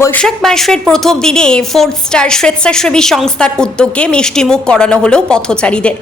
বৈশাখ মাসের প্রথম দিনে ফোর্থ স্টার স্বেচ্ছাসেবী সংস্থার উদ্যোগে মিষ্টিমুখ করানো হলো পথচারীদের।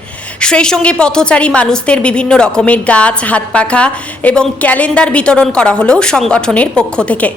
সেই সঙ্গে পথচারী মানুষদের বিভিন্ন রকমের গাছ হাত পাখা এবং ক্যালেন্ডার বিতরণ করা হলো সংগঠনের পক্ষ থেকে।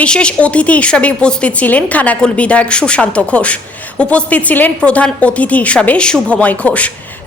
বিশেষ অতিথি হিসাবে উপস্থিত ছিলেন খানাকুল বিধায়ক সুশান্ত ঘোষ। উপস্থিত ছিলেন প্রধান অতিথি হিসাবে শুভময় ঘোষ।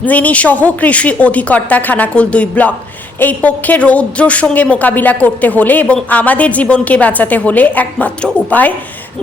যিনি সহ কৃষি অধিকর্তা খানাকুল দুই ব্লক। এই পক্ষে রৌদ্রর সঙ্গে মোকাবিলা করতে হলে এবং আমাদের জীবনকে বাঁচাতে হলে একমাত্র উপায়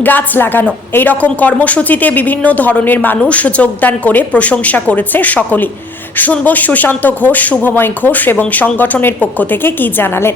গাছ লাগানো। এই রকম কর্মসূচিতে বিভিন্ন ধরনের মানুষ যোগদান করে প্রশংসা করেছে সকলেই। শুনব সুশান্ত ঘোষ, শুভময় ঘোষ এবং সংগঠনের পক্ষ থেকে কি জানালেন।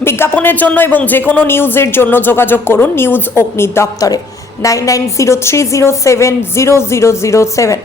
বিজ্ঞাপনের জন্য এবং যে কোনো নিউজের জন্য যোগাযোগ করুন নিউজ অগ্নি দপ্তরে। Nine nine zero three zero seven zero zero zero seven.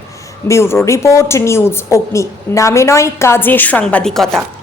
Bureau report news Agni. নামে নয় কাজের সাংবাদিকতা।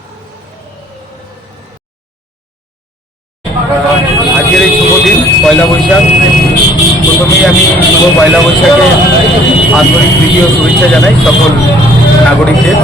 দিন, পয়লা বৈশাখ। প্রথমেই আমি শুভ পয়লা বৈশাখে আন্তরিক প্রীতি ও শুভেচ্ছা জানাই সকল নাগরিকদের।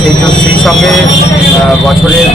সেই সেই সঙ্গে বছরের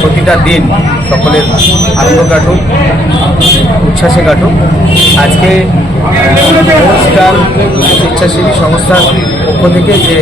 প্রতিটা দিন সকলের আনন্দ কাটুক, উচ্ছ্বাসে কাটুক। আজকে স্টার স্বেচ্ছাসেবী সংস্থার পক্ষ থেকে যে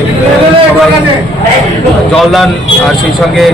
জলদান, আর সেই সঙ্গে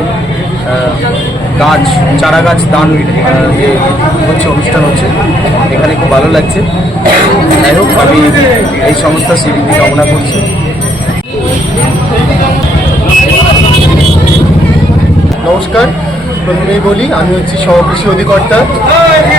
গাছ চারা গাছ দান যে হচ্ছে, অনুষ্ঠান হচ্ছে। এখানে খুব ভালো লাগছে। যাই হোক, আমি এই সংস্থা স্বীকৃতি কামনা করছি। নমস্কার, প্রথমেই বলি, আমি হচ্ছি সহকৃষি অধিকর্তা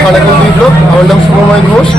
খানাকুল দুই ব্লক, আমার নাম শুভময় ঘোষ।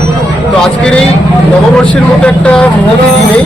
তো আজকের এই নববর্ষের মতো একটা মহতি দিনে,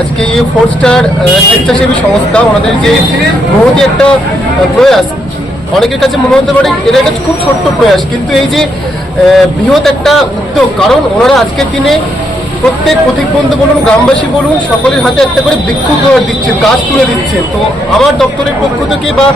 আজকে এই ফোর স্টার স্বেচ্ছাসেবী সংস্থা, ওনাদের যে মহতি একটা প্রয়াস অনেকের কাছে মনে হতে পারে এটা একটা খুব ছোট্ট প্রয়াস, কিন্তু এই যে বৃহৎ একটা উদ্যোগ, কারণ ওনারা আজকের দিনে প্রত্যেক প্রতিবন্ধী বলুন, গ্রামবাসী বলুন, সকলের হাতে একটা করে বৃক্ষ উপহার দিচ্ছেন গাছ তুলে দিচ্ছে। তো আমার দপ্তরের পক্ষ থেকে বা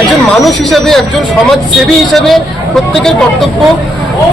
একজন মানুষ হিসাবে, একজন সমাজসেবী হিসাবে প্রত্যেকের কর্তব্য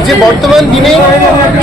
যে বর্তমান দিনে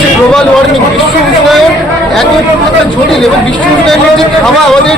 যে গ্লোবাল ওয়ার্মিং, বিশ্ব উষ্ণায়ন, এক একটা জটিল এবং বিশ্ব উষ্ণায়নের যে খাওয়া আমাদের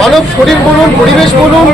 মানব শরীর বলুন, পরিবেশ বলুন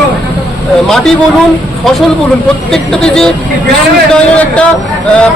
মাটি বলুন, ফসল বলুন, প্রত্যেকটাতে যে বিশ্ব উষ্ণায়নের একটা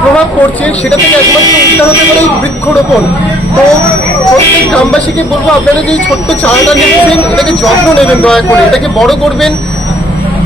প্রভাব পড়ছে, সেটা থেকে একমাত্র উদ্ধার হতে পারে বৃক্ষরোপণ। তো প্রত্যেক গ্রামবাসীকে বলব, আপনারা যে ছোট্ট চারাটা নিচ্ছেন, এটাকে যত্ন নেবেন দয়া করে, এটাকে বড় করবেন,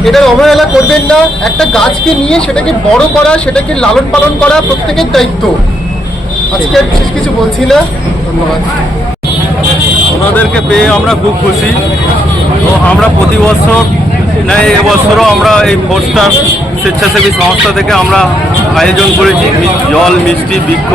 এটার অবহেলা করবেন না, একটা গাছকে নিয়ে সেটাকে বড় করা, সেটাকে লালন পালন করা প্রত্যেকের দায়িত্ব। আজকে বিশেষ কিছু বলছি না। ধন্যবাদ। ওনাদেরকে পেয়ে আমরা খুব খুশি। তো আমরা প্রতি বছর এবছরও আমরা এই ফোর্স্টার স্বেচ্ছাসেবী সংস্থা থেকে আমরা আয়োজন করেছি। জল মিষ্টি বৃক্ষ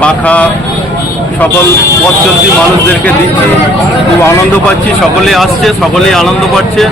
পাখা সকল পথ চলতি মানুষদেরকে দিচ্ছি। খুব আনন্দ পাচ্ছি সকলে আসছে সকলেই আনন্দ পাচ্ছে।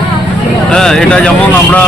হ্যাঁ এটা যেমন আমরা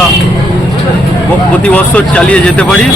প্রতি বছর চালিয়ে যেতে পারি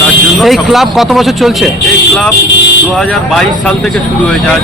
তার জন্য এই ক্লাব কত বছর চলছে? এই ক্লাব দু হাজার বাইশ সাল থেকে শুরু হয়েছে আজ।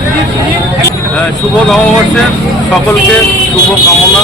আহ, শুভ নববর্ষে সকলকে শুভ কামনা।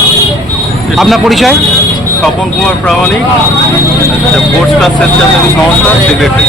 আপনার পরিচয়? স্বপন কুমার প্রামাণিক। বোর্ড স্টার স্বেচ্ছাসেবী সংস্থা সেক্রেটারি